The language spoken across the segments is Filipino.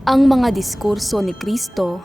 Ang mga diskurso ni Kristo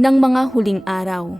ng mga huling araw.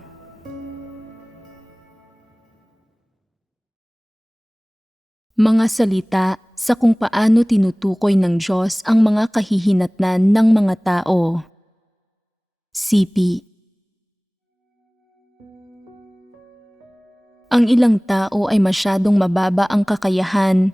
Mga salita sa kung paano tinutukoy ng Diyos ang mga kahihinatnan ng mga tao. CP Ang ilang tao ay masyadong mababa ang kakayahan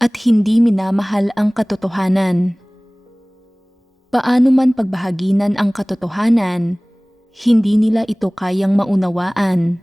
at hindi minamahal ang katotohanan. Paano man pagbahaginan ang katotohanan, hindi nila ito kayang maunawaan.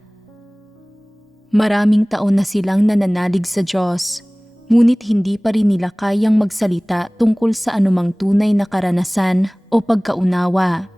Maraming taon na silang nananalig sa Diyos, ngunit hindi pa rin nila kayang magsalita tungkol sa anumang tunay na karanasan o pagkaunawa.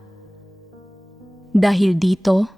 Dahil dito,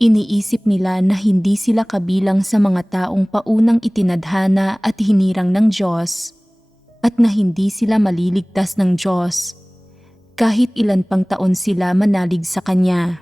iniisip nila na hindi sila kabilang sa mga taong paunang itinadhana at hinirang ng Diyos at na hindi sila maliligtas ng Diyos kahit ilan pang taon sila manalig sa Kanya.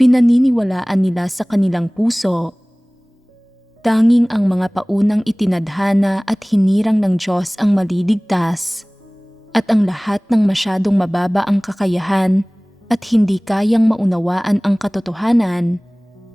Pinaniniwalaan nila sa kanilang puso Tanging ang mga paunang itinadhana at hinirang ng Diyos ang maliligtas at ang lahat ng masyadong mababa ang kakayahan at hindi kayang maunawaan ang katotohanan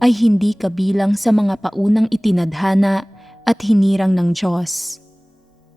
ay hindi kabilang sa mga paunang itinadhana at hinirang ng Diyos.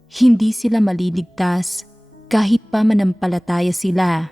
Hindi sila maliligtas kahit pa manampalataya sila.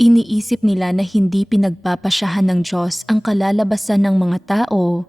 Iniisip nila na hindi pinagpapasyahan ng Diyos ang kalalabasan ng mga tao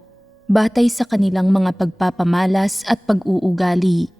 batay sa kanilang mga pagpapamalas at pag-uugali.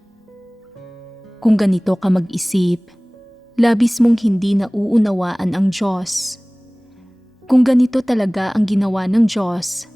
Kung ganito ka mag-isip, labis mong hindi nauunawaan ang Diyos. Kung ganito talaga ang ginawa ng Diyos,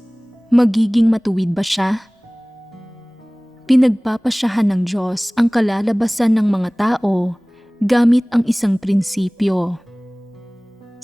magiging matuwid ba siya? Pinagpapasyahan ng Diyos ang kalalabasan ng mga tao gamit ang isang prinsipyo.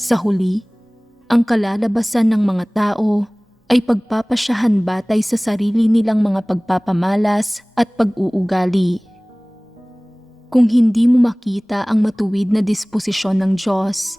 Sa huli, ang kalalabasan ng mga tao ay pagpapasyahan batay sa sarili nilang mga pagpapamalas at pag-uugali. Kung hindi mo makita ang matuwid na disposisyon ng Diyos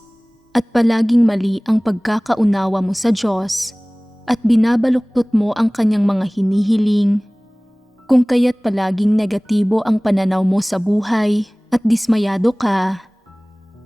at palaging mali ang pagkakaunawa mo sa Diyos at binabaluktot mo ang kanyang mga hinihiling, kung kaya't palaging negatibo ang pananaw mo sa buhay at dismayado ka,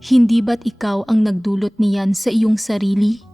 hindi ba't ikaw ang nagdulot niyan sa iyong sarili?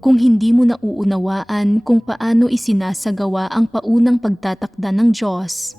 kung hindi mo nauunawaan kung paano isinasagawa ang paunang pagtatakda ng Diyos.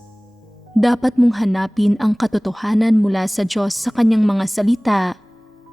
Dapat mong hanapin ang katotohanan mula sa Diyos sa kanyang mga salita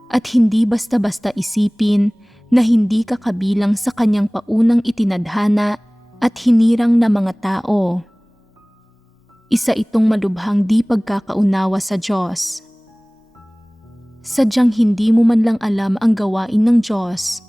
at hindi basta-basta isipin na hindi ka kabilang sa kanyang paunang itinadhana at hinirang na mga tao. Isa itong malubhang di pagkakaunawa sa Diyos. Sadyang hindi mo man lang alam ang gawain ng Diyos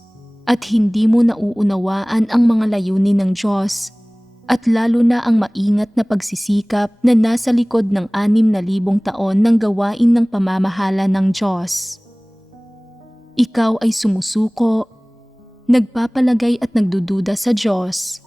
at hindi mo nauunawaan ang mga layunin ng Diyos at lalo na ang maingat na pagsisikap na nasa likod ng anim na libong taon ng gawain ng pamamahala ng Diyos. Ikaw ay sumusuko, nagpapalagay at nagdududa sa Diyos.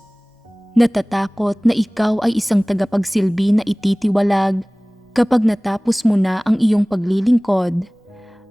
Natatakot na ikaw ay isang tagapagsilbi na ititiwalag kapag natapos mo na ang iyong paglilingkod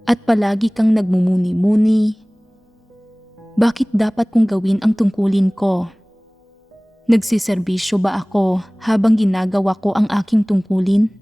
at palagi kang nagmumuni-muni bakit dapat kong gawin ang tungkulin ko? Nagsiservisyo ba ako habang ginagawa ko ang aking tungkulin?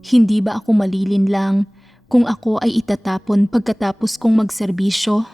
Hindi ba ako malilin lang kung ako ay itatapon pagkatapos kong magserbisyo?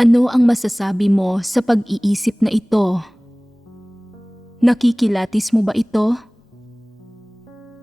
Ano ang masasabi mo sa pag-iisip na ito? Nakikilatis mo ba ito?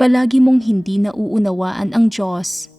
Palagi mong hindi nauunawaan ang Diyos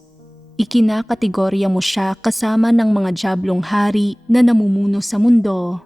ikinakategorya mo siya kasama ng mga jablong hari na namumuno sa mundo.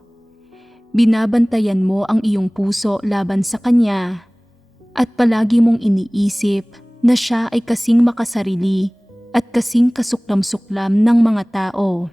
Binabantayan mo ang iyong puso laban sa kanya at palagi mong iniisip na siya ay kasing makasarili at kasing kasuklam-suklam ng mga tao.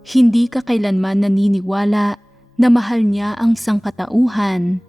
Hindi ka kailanman naniniwala na mahal niya ang sangkatauhan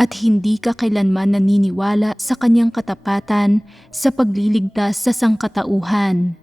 at hindi ka kailanman naniniwala sa kanyang katapatan sa pagliligtas sa sangkatauhan.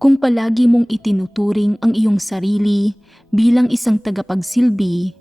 Kung palagi mong itinuturing ang iyong sarili bilang isang tagapagsilbi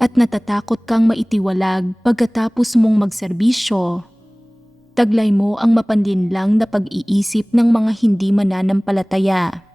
at natatakot kang maitiwalag pagkatapos mong magserbisyo, taglay mo ang mapanlinlang na pag-iisip ng mga hindi mananampalataya.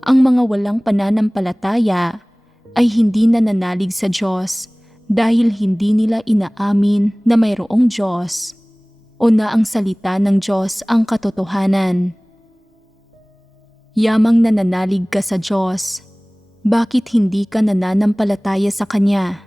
Ang mga walang pananampalataya ay hindi nananalig sa Diyos dahil hindi nila inaamin na mayroong Diyos o na ang salita ng Diyos ang katotohanan. Yamang nananalig ka sa Diyos, bakit hindi ka nananampalataya sa Kanya?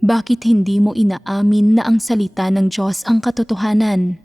Bakit hindi mo inaamin na ang salita ng Diyos ang katotohanan?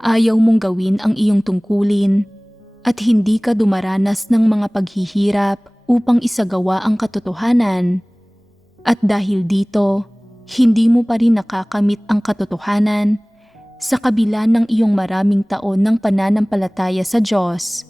Ayaw mong gawin ang iyong tungkulin at hindi ka dumaranas ng mga paghihirap upang isagawa ang katotohanan. At dahil dito, hindi mo pa rin nakakamit ang katotohanan sa kabila ng iyong maraming taon ng pananampalataya sa Diyos.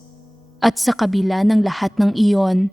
At sa kabila ng lahat ng iyon,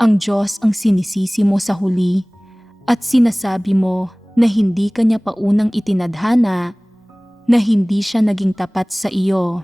ang Diyos ang sinisisi mo sa huli at sinasabi mo na hindi ka niya paunang itinadhana na hindi siya naging tapat sa iyo.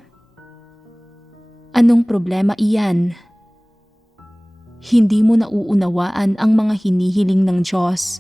Anong problema iyan? Hindi mo nauunawaan ang mga hinihiling ng Diyos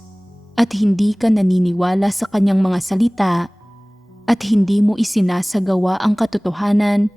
at hindi ka naniniwala sa kanyang mga salita at hindi mo isinasagawa ang katotohanan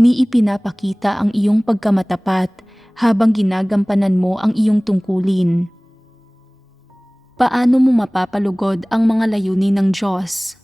ni ipinapakita ang iyong pagkamatapat habang ginagampanan mo ang iyong tungkulin. Paano mo mapapalugod ang mga layunin ng Diyos?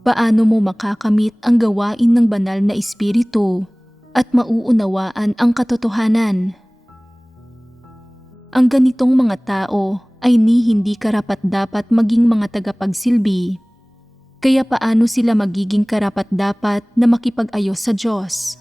Paano mo makakamit ang gawain ng banal na espiritu at mauunawaan ang katotohanan? Ang ganitong mga tao ay ni hindi karapat-dapat maging mga tagapagsilbi. Kaya paano sila magiging karapat-dapat na makipag-ayos sa Diyos?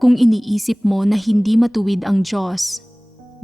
Kung iniisip mo na hindi matuwid ang Diyos,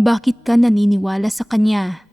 bakit ka naniniwala sa Kanya?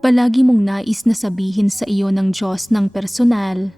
Palagi mong nais na sabihin sa iyo ng Diyos ng personal,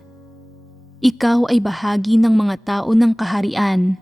ikaw ay bahagi ng mga tao ng kaharian.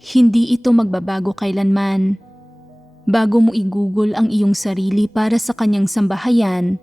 Hindi ito magbabago kailanman. Bago mo i-google ang iyong sarili para sa kanyang sambahayan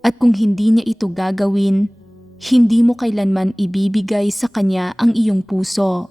at kung hindi niya ito gagawin, hindi mo kailanman ibibigay sa kanya ang iyong puso.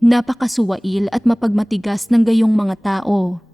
Napakasuwail at mapagmatigas ng gayong mga tao.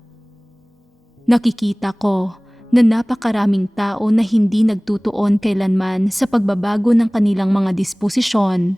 Nakikita ko na napakaraming tao na hindi nagtutuon kailanman sa pagbabago ng kanilang mga disposisyon,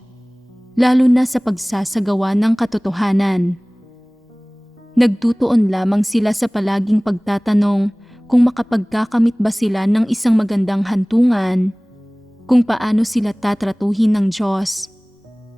lalo na sa pagsasagawa ng katotohanan. Nagtutuon lamang sila sa palaging pagtatanong kung makapagkakamit ba sila ng isang magandang hantungan, kung paano sila tatratuhin ng Diyos,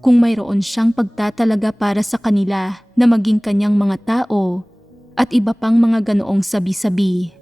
kung mayroon siyang pagtatalaga para sa kanila na maging kanyang mga tao at iba pang mga ganoong sabi-sabi.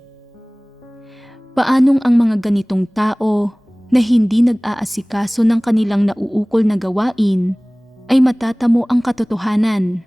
Paanong ang mga ganitong tao na hindi nag-aasikaso ng kanilang nauukol na gawain ay matatamo ang katotohanan?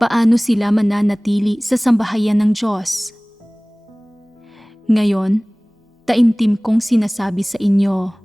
Paano sila mananatili sa sambahayan ng Diyos? Ngayon, taimtim kong sinasabi sa inyo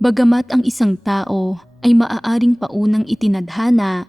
Bagamat ang isang tao ay maaaring paunang itinadhana,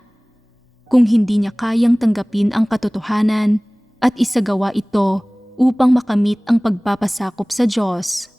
kung hindi niya kayang tanggapin ang katotohanan at isagawa ito upang makamit ang pagpapasakop sa Diyos,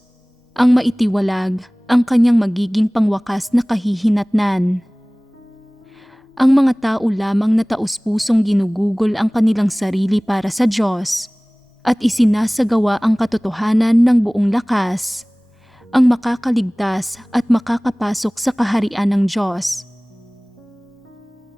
ang maitiwalag ang kanyang magiging pangwakas na kahihinatnan. Ang mga tao lamang na taus-pusong ginugugol ang kanilang sarili para sa Diyos at isinasagawa ang katotohanan ng buong lakas ang makakaligtas at makakapasok sa kaharian ng Diyos.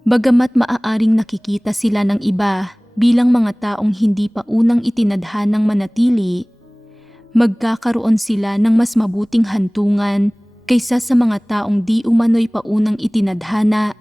Bagamat maaaring nakikita sila ng iba bilang mga taong hindi pa unang itinadhanang manatili, magkakaroon sila ng mas mabuting hantungan kaysa sa mga taong di umano'y paunang itinadhana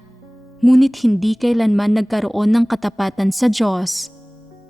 ngunit hindi kailanman nagkaroon ng katapatan sa Diyos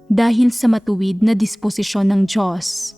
dahil sa matuwid na disposisyon ng Diyos.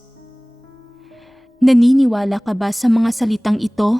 Naniniwala ka ba sa mga salitang ito?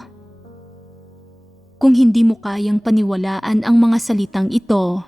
Kung hindi mo kayang paniwalaan ang mga salitang ito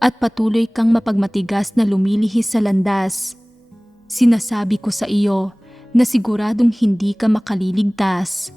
at patuloy kang mapagmatigas na lumilihis sa landas, sinasabi ko sa iyo na siguradong hindi ka makaliligtas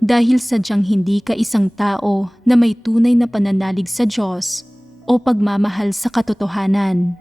dahil sadyang hindi ka isang tao na may tunay na pananalig sa Diyos o pagmamahal sa katotohanan.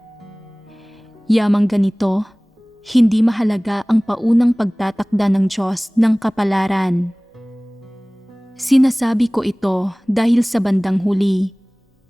Yamang ganito, hindi mahalaga ang paunang pagtatakda ng Diyos ng kapalaran. Sinasabi ko ito dahil sa bandang huli,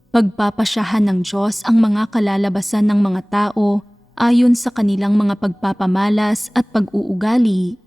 pagpapasyahan ng Diyos ang mga kalalabasan ng mga tao ayon sa kanilang mga pagpapamalas at pag-uugali.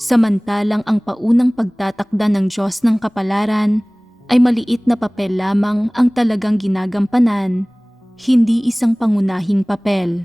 Samantalang ang paunang pagtatakda ng Diyos ng kapalaran ay maliit na papel lamang ang talagang ginagampanan hindi isang pangunahing papel.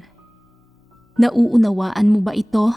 Nauunawaan mo ba ito?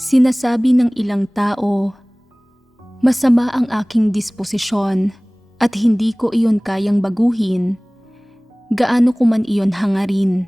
Sinasabi ng ilang tao, masama ang aking disposisyon at hindi ko iyon kayang baguhin, gaano ko man iyon hangarin.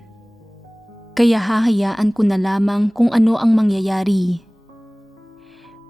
Kaya hahayaan ko na lamang kung ano ang mangyayari.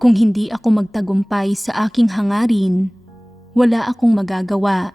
Kung hindi ako magtagumpay sa aking hangarin, wala akong magagawa.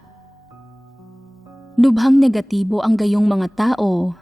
Lubhang negatibo ang gayong mga tao,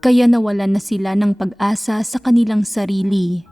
kaya nawalan na sila ng pag-asa sa kanilang sarili.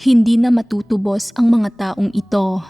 Hindi na matutubos ang mga taong ito.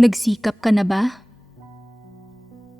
Nagsikap ka na ba?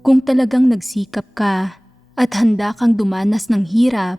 Kung talagang nagsikap ka at handa kang dumanas ng hirap,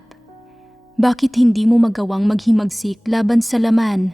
bakit hindi mo magawang maghimagsik laban sa laman?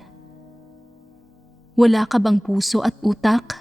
Wala ka bang puso at utak?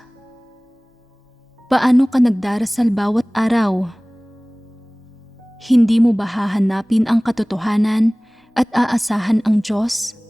Paano ka nagdarasal bawat araw? Hindi mo ba hahanapin ang katotohanan at aasahan ang Diyos?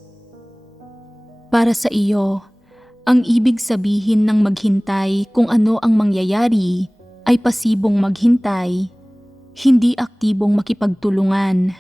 Para sa iyo, ang ibig sabihin ng maghintay kung ano ang mangyayari ay pasibong maghintay, hindi aktibong makipagtulungan.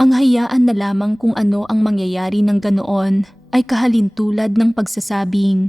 Ang hayaan na lamang kung ano ang mangyayari ng ganoon ay kahalintulad ng pagsasabing,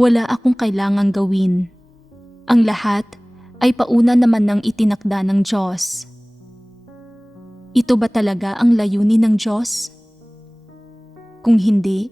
wala akong kailangang gawin. Ang lahat ay pauna naman ng itinakda ng Diyos. Ito ba talaga ang layunin ng Diyos? Kung hindi,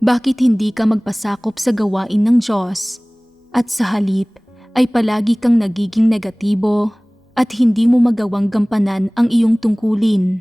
bakit hindi ka magpasakop sa gawain ng Diyos at sa halip ay palagi kang nagiging negatibo at hindi mo magawang gampanan ang iyong tungkulin.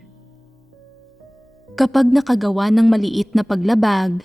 Kapag nakagawa ng maliit na paglabag,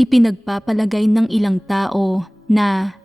ipinagpapalagay ng ilang tao na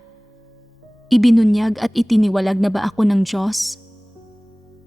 ibinunyag at itiniwalag na ba ako ng Diyos?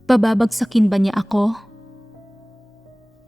Pababagsakin ba niya ako?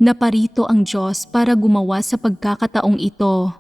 Naparito ang Diyos para gumawa sa pagkakataong ito,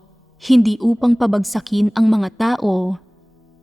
hindi upang pabagsakin ang mga tao,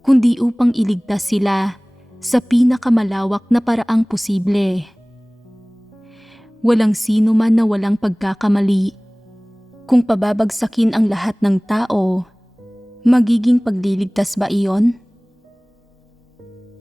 kundi upang iligtas sila sa pinakamalawak na paraang posible. Walang sino man na walang pagkakamali. Kung pababagsakin ang lahat ng tao, magiging pagliligtas ba iyon?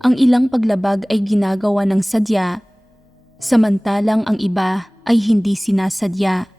Ang ilang paglabag ay ginagawa ng sadya, samantalang ang iba ay hindi sinasadya.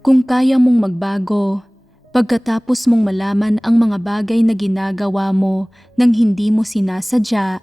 Kung kaya mong magbago, Pagkatapos mong malaman ang mga bagay na ginagawa mo nang hindi mo sinasadya,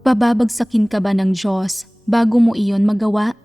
pababagsakin ka ba ng Diyos bago mo iyon magawa?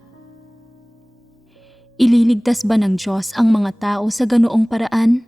Ililigtas ba ng Diyos ang mga tao sa ganoong paraan?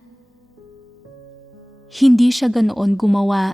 Hindi siya ganoon gumawa.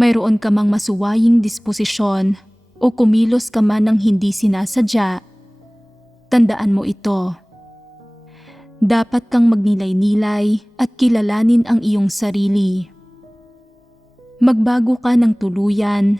Mayroon ka mang masuwaying disposisyon o kumilos ka man ng hindi sinasadya, tandaan mo ito dapat kang magnilay-nilay at kilalanin ang iyong sarili. Magbago ka ng tuluyan,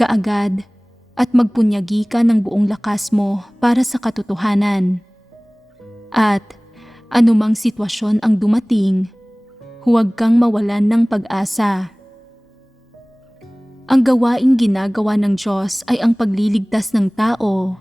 kaagad, at magpunyagi ka ng buong lakas mo para sa katotohanan. At anumang sitwasyon ang dumating, huwag kang mawalan ng pag-asa. Ang gawaing ginagawa ng Diyos ay ang pagliligtas ng tao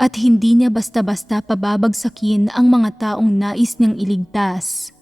at hindi niya basta-basta pababagsakin ang mga taong nais niyang iligtas.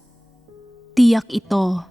Tiyak ito.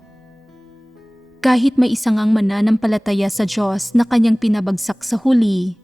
Kahit may isang ang mananampalataya sa Diyos na kanyang pinabagsak sa huli,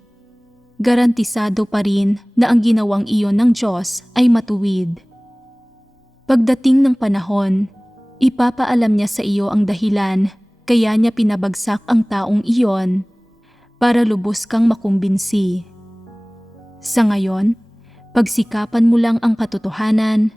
garantisado pa rin na ang ginawang iyon ng Diyos ay matuwid. Pagdating ng panahon, ipapaalam niya sa iyo ang dahilan kaya niya pinabagsak ang taong iyon para lubos kang makumbinsi. Sa ngayon, pagsikapan mo lang ang katotohanan,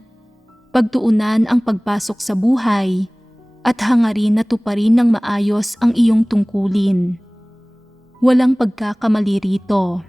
pagtuunan ang pagpasok sa buhay, at hangarin na tuparin ng maayos ang iyong tungkulin. Walang pagkakamali rito.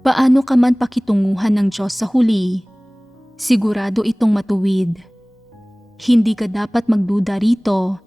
Paano ka man pakitunguhan ng Diyos sa huli, sigurado itong matuwid. Hindi ka dapat magduda rito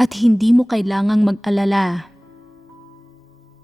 at hindi mo kailangang mag-alala.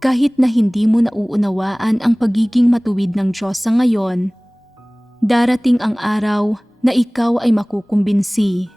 Kahit na hindi mo nauunawaan ang pagiging matuwid ng Diyos sa ngayon, darating ang araw na ikaw ay makukumbinsi.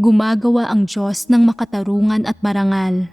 Gumagawa ang Diyos ng makatarungan at marangal.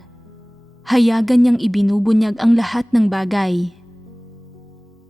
Hayagan niyang ibinubunyag ang lahat ng bagay.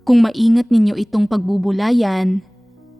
Kung maingat ninyo itong pagbubulayan,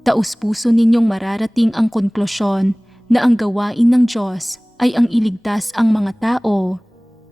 taus-puso ninyong mararating ang konklusyon na ang gawain ng Diyos ay ang iligtas ang mga tao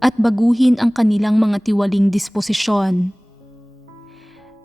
at baguhin ang kanilang mga tiwaling disposisyon.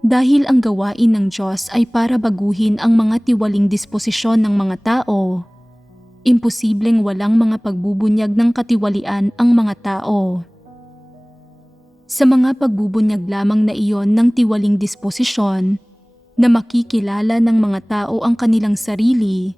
Dahil ang gawain ng Diyos ay para baguhin ang mga tiwaling disposisyon ng mga tao, imposibleng walang mga pagbubunyag ng katiwalian ang mga tao. Sa mga pagbubunyag lamang na iyon ng tiwaling disposisyon, na makikilala ng mga tao ang kanilang sarili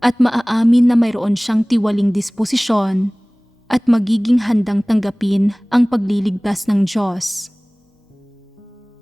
at maaamin na mayroon siyang tiwaling disposisyon at magiging handang tanggapin ang pagliligtas ng Diyos.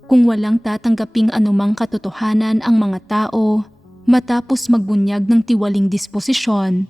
Kung walang tatanggaping anumang katotohanan ang mga tao matapos magbunyag ng tiwaling disposisyon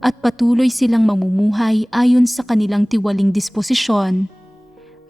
at patuloy silang mamumuhay ayon sa kanilang tiwaling disposisyon,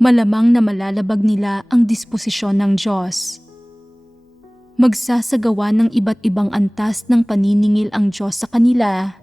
malamang na malalabag nila ang disposisyon ng Diyos. Magsasagawa ng iba't ibang antas ng paniningil ang Diyos sa kanila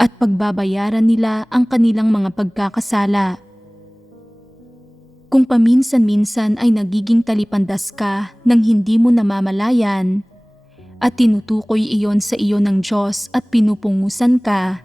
at pagbabayaran nila ang kanilang mga pagkakasala kung paminsan-minsan ay nagiging talipandas ka nang hindi mo namamalayan at tinutukoy iyon sa iyo ng Diyos at pinupungusan ka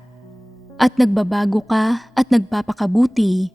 at nagbabago ka at nagpapakabuti,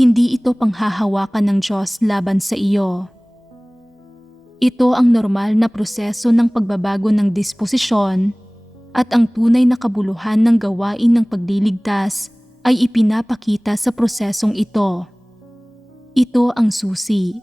hindi ito panghahawakan ng Diyos laban sa iyo. Ito ang normal na proseso ng pagbabago ng disposisyon at ang tunay na kabuluhan ng gawain ng pagliligtas ay ipinapakita sa prosesong ito. Ito ang susi.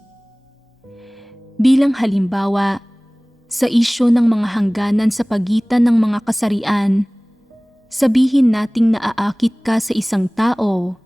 Bilang halimbawa, sa isyo ng mga hangganan sa pagitan ng mga kasarian, sabihin nating naaakit ka sa isang tao,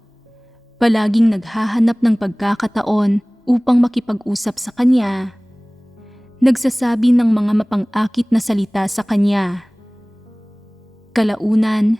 palaging naghahanap ng pagkakataon upang makipag-usap sa kanya, nagsasabi ng mga mapang-akit na salita sa kanya. Kalaunan,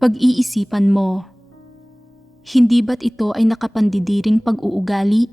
pag-iisipan mo hindi ba't ito ay nakapandidiring pag-uugali?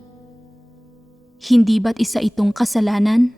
Hindi ba't isa itong kasalanan?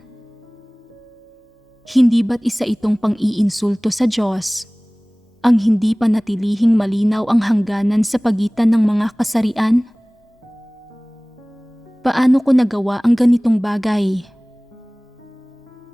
Hindi ba't isa itong pang-iinsulto sa Diyos? Ang hindi pa natilihing malinaw ang hangganan sa pagitan ng mga kasarian? Paano ko nagawa ang ganitong bagay?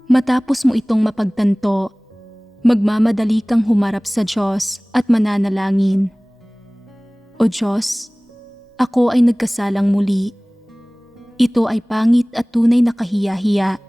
Matapos mo itong mapagtanto, magmamadali kang humarap sa Diyos at mananalangin o Diyos, ako ay nagkasalang muli. Ito ay pangit at tunay na kahiya-hiya.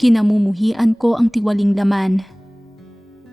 Kinamumuhian ko ang tiwaling laman.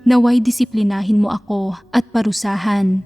Naway disiplinahin mo ako at parusahan.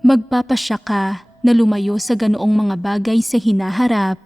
Magpapasya ka na lumayo sa ganoong mga bagay sa hinaharap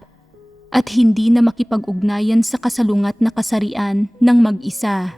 at hindi na makipag-ugnayan sa kasalungat na kasarian ng mag-isa.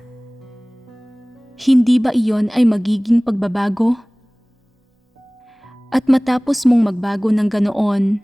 Hindi ba iyon ay magiging pagbabago? At matapos mong magbago ng ganoon,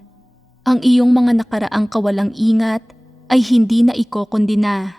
ang iyong mga nakaraang kawalang ingat ay hindi na ikokondina.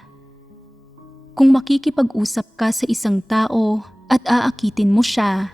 Kung makikipag-usap ka sa isang tao at aakitin mo siya,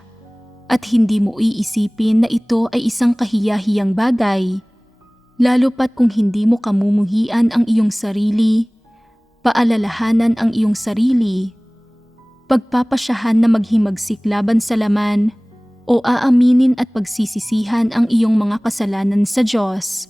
at hindi mo iisipin na ito ay isang kahiyahiyang bagay, lalo pat kung hindi mo kamumuhian ang iyong sarili, paalalahanan ang iyong sarili, pagpapasyahan na maghimagsik laban sa laman o aaminin at pagsisisihan ang iyong mga kasalanan sa Diyos,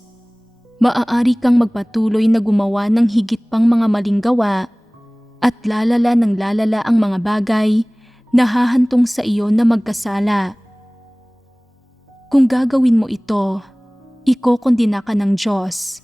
maaari kang magpatuloy na gumawa ng higit pang mga maling gawa at lalala ng lalala ang mga bagay na hahantong sa iyo na magkasala. Kung gagawin mo ito, ikokondina ka ng Diyos.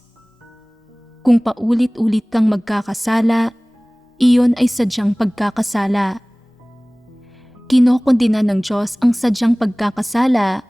Kung paulit-ulit kang magkakasala, iyon ay sadyang pagkakasala kinokondina ng Diyos ang sadyang pagkakasala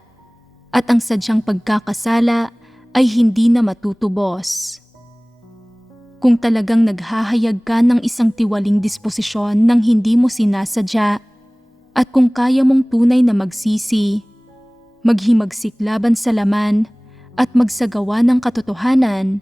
at ang sadyang pagkakasala ay hindi na matutubos. Kung talagang naghahayag ka ng isang tiwaling disposisyon nang hindi mo sinasadya at kung kaya mong tunay na magsisi, maghimagsik laban sa laman at magsagawa ng katotohanan,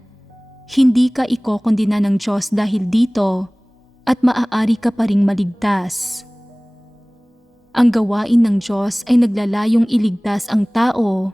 hindi ka ikokondina ng Diyos dahil dito at maaari ka pa ring maligtas. Ang gawain ng Diyos ay naglalayong iligtas ang tao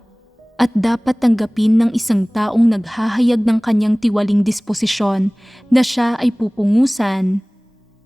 at dapat tanggapin ng isang taong naghahayag ng kanyang tiwaling disposisyon na siya ay pupungusan,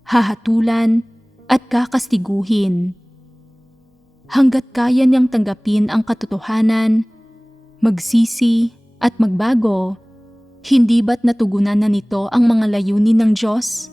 hahatulan at kakastiguhin. Hanggat kaya niyang tanggapin ang katotohanan, magsisi at magbago, hindi ba't natugunan na nito ang mga layunin ng Diyos?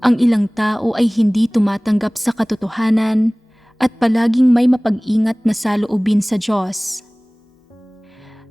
Ang ilang tao ay hindi tumatanggap sa katotohanan at palaging may mapag-ingat na saloobin sa Diyos.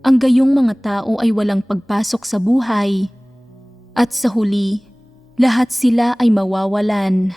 Ang gayong mga tao ay walang pagpasok sa buhay at sa huli, lahat sila ay mawawalan.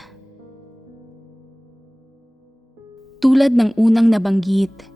Tulad ng unang nabanggit,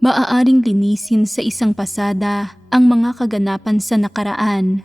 maaaring linisin sa isang pasada ang mga kaganapan sa nakaraan.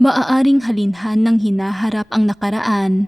Maaaring halinhan ng hinaharap ang nakaraan.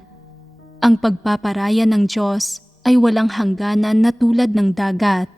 Ang pagpaparaya ng Diyos ay walang hangganan na tulad ng dagat.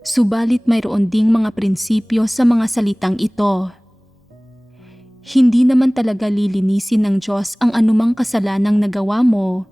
Subalit mayroon ding mga prinsipyo sa mga salitang ito. Hindi naman talaga lilinisin ng Diyos ang anumang kasalanang nagawa mo,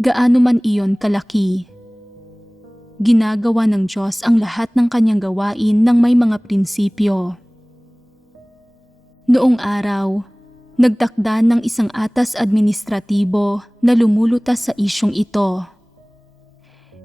gaano man iyon kalaki. Ginagawa ng Diyos ang lahat ng kanyang gawain ng may mga prinsipyo. Noong araw, nagtakda ng isang atas administratibo na lumulutas sa isyong ito.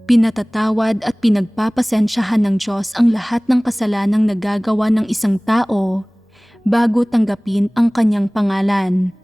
Pinatatawad at pinagpapasensyahan ng Diyos ang lahat ng kasalanang nagagawa ng isang tao bago tanggapin ang kanyang pangalan.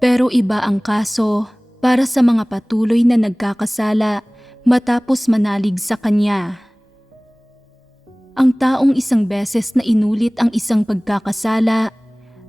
Pero iba ang kaso para sa mga patuloy na nagkakasala matapos manalig sa kanya. Ang taong isang beses na inulit ang isang pagkakasala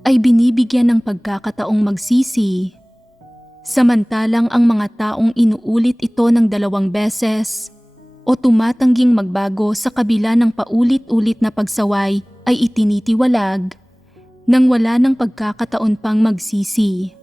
ay binibigyan ng pagkakataong magsisi Samantalang ang mga taong inuulit ito ng dalawang beses o tumatangging magbago sa kabila ng paulit-ulit na pagsaway ay itinitiwalag nang wala ng pagkakataon pang magsisi.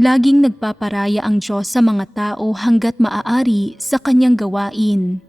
Laging nagpaparaya ang Diyos sa mga tao hanggat maaari sa kanyang gawain.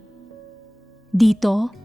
Dito,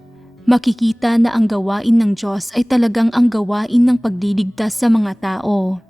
makikita na ang gawain ng Diyos ay talagang ang gawain ng pagliligtas sa mga tao.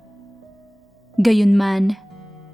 Gayunman,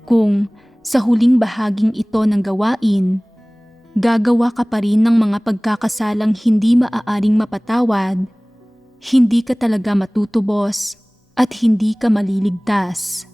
kung sa huling bahaging ito ng gawain, gagawa ka pa rin ng mga pagkakasalang hindi maaaring mapatawad, hindi ka talaga matutubos at hindi ka maliligtas.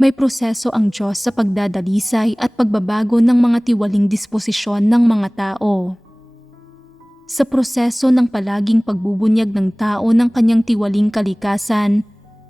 May proseso ang Diyos sa pagdadalisay at pagbabago ng mga tiwaling disposisyon ng mga tao. Sa proseso ng palaging pagbubunyag ng tao ng kanyang tiwaling kalikasan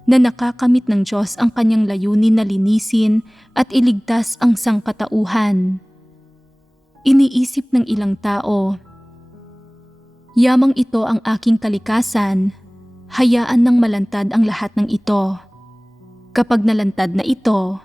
na nakakamit ng Diyos ang kanyang layunin na linisin at iligtas ang sangkatauhan. Iniisip ng ilang tao, Yamang ito ang aking kalikasan, hayaan ng malantad ang lahat ng ito. Kapag nalantad na ito,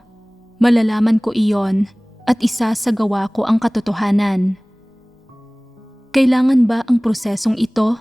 malalaman ko iyon at isa sa gawa ko ang katotohanan. Kailangan ba ang prosesong ito?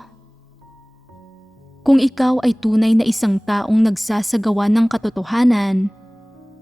Kung ikaw ay tunay na isang taong nagsasagawa ng katotohanan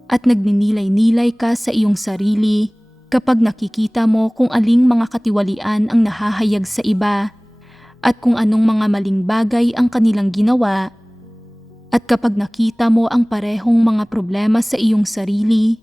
at nagninilay-nilay ka sa iyong sarili kapag nakikita mo kung aling mga katiwalian ang nahahayag sa iba at kung anong mga maling bagay ang kanilang ginawa at kapag nakita mo ang parehong mga problema sa iyong sarili,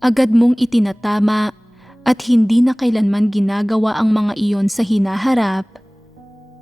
agad mong itinatama at hindi na kailanman ginagawa ang mga iyon sa hinaharap,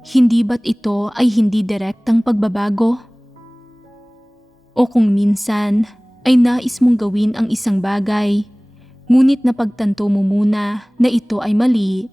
hindi ba't ito ay hindi direktang pagbabago? O kung minsan ay nais mong gawin ang isang bagay, ngunit napagtanto mo muna na ito ay mali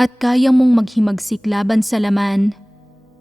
at kaya mong maghimagsik laban sa laman,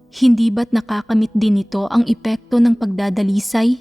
hindi ba't nakakamit din ito ang epekto ng pagdadalisay?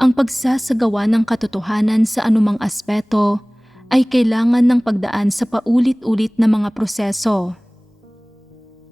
Ang pagsasagawa ng katotohanan sa anumang aspeto ay kailangan ng pagdaan sa paulit-ulit na mga proseso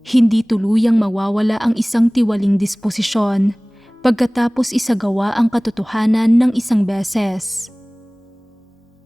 hindi tuluyang mawawala ang isang tiwaling disposisyon pagkatapos isagawa ang katotohanan ng isang beses.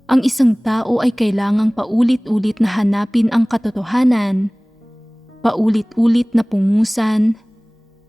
Ang isang tao ay kailangang paulit-ulit na hanapin ang katotohanan, paulit-ulit na pungusan,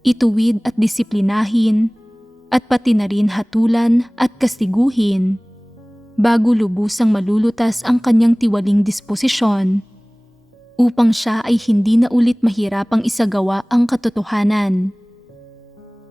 ituwid at disiplinahin, at pati na rin hatulan at kastiguhin bago lubusang malulutas ang kanyang tiwaling disposisyon upang siya ay hindi na ulit mahirapang isagawa ang katotohanan.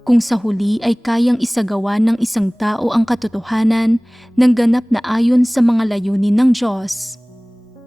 Kung sa huli ay kayang isagawa ng isang tao ang katotohanan ng ganap na ayon sa mga layunin ng Diyos,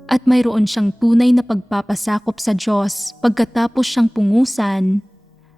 at mayroon siyang tunay na pagpapasakop sa Diyos pagkatapos siyang pungusan,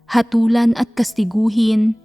hatulan at kastiguhin,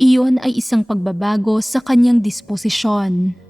iyon ay isang pagbabago sa kanyang disposisyon.